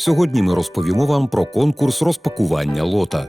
Сьогодні ми розповімо вам про конкурс розпакування лота.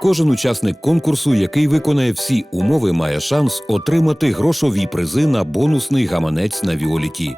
Кожен учасник конкурсу, який виконає всі умови, має шанс отримати грошові призи на бонусний гаманець на Віоліті.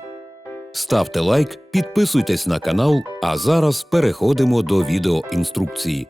Ставте лайк, підписуйтесь на канал, а зараз переходимо до відеоінструкції.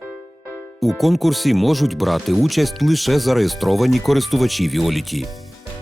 У конкурсі можуть брати участь лише зареєстровані користувачі Віоліті.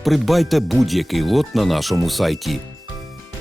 Придбайте будь-який лот на нашому сайті.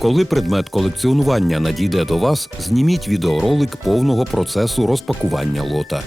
Коли предмет колекціонування надійде до вас, зніміть відеоролик повного процесу розпакування лота.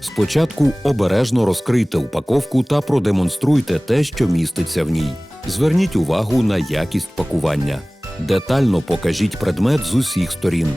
Спочатку обережно розкрийте упаковку та продемонструйте те, що міститься в ній. Зверніть увагу на якість пакування. Детально покажіть предмет з усіх сторін.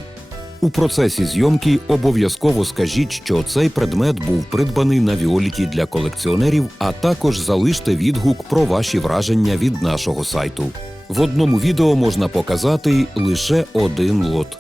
У процесі зйомки обов'язково скажіть, що цей предмет був придбаний на Віоліті для колекціонерів, а також залиште відгук про ваші враження від нашого сайту. В одному відео можна показати лише один лот.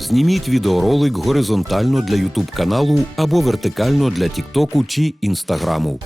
Зніміть відеоролик горизонтально для YouTube каналу або вертикально для TikTok чи Інстаграму.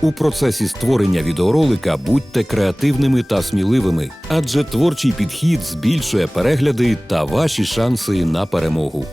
У процесі створення відеоролика будьте креативними та сміливими, адже творчий підхід збільшує перегляди та ваші шанси на перемогу.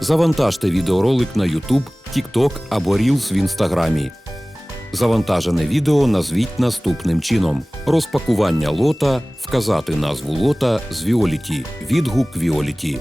Завантажте відеоролик на YouTube, TikTok або Reels в Інстаграмі. Завантажене відео назвіть наступним чином: розпакування лота, вказати назву лота з Віоліті, відгук Віоліті.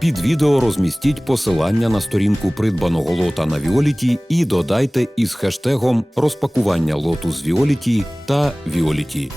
Під відео розмістіть посилання на сторінку придбаного лота на Віоліті і додайте із хештегом розпакування лоту з Віоліті та Віоліті.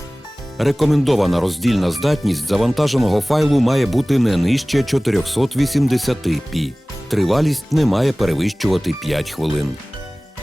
Рекомендована роздільна здатність завантаженого файлу має бути не нижче 480 пі. Тривалість не має перевищувати 5 хвилин.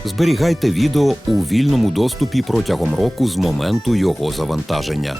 Зберігайте відео у вільному доступі протягом року з моменту його завантаження.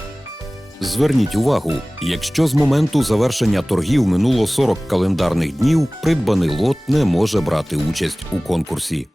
Зверніть увагу, якщо з моменту завершення торгів минуло 40 календарних днів, придбаний лот не може брати участь у конкурсі.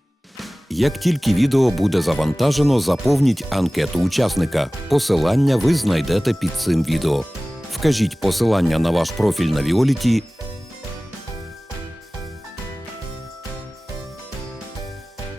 Як тільки відео буде завантажено, заповніть анкету учасника. Посилання ви знайдете під цим відео. Вкажіть посилання на ваш профіль на Віоліті,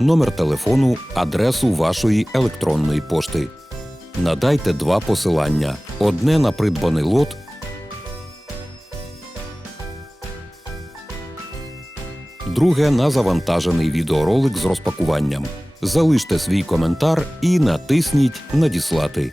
номер телефону, адресу вашої електронної пошти. Надайте два посилання: одне на придбаний лот, друге на завантажений відеоролик з розпакуванням. Залиште свій коментар і натисніть Надіслати.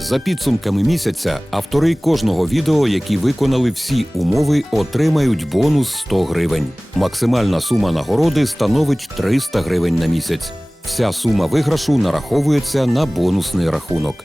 За підсумками місяця, автори кожного відео, які виконали всі умови, отримають бонус 100 гривень. Максимальна сума нагороди становить 300 гривень на місяць. Вся сума виграшу нараховується на бонусний рахунок.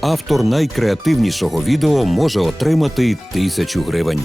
Автор найкреативнішого відео може отримати 1000 гривень.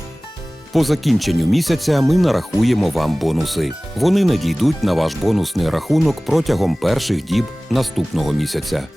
По закінченню місяця ми нарахуємо вам бонуси. Вони надійдуть на ваш бонусний рахунок протягом перших діб наступного місяця.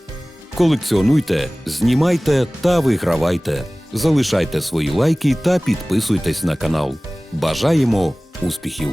Колекціонуйте, знімайте та вигравайте. Залишайте свої лайки та підписуйтесь на канал. Бажаємо успіхів!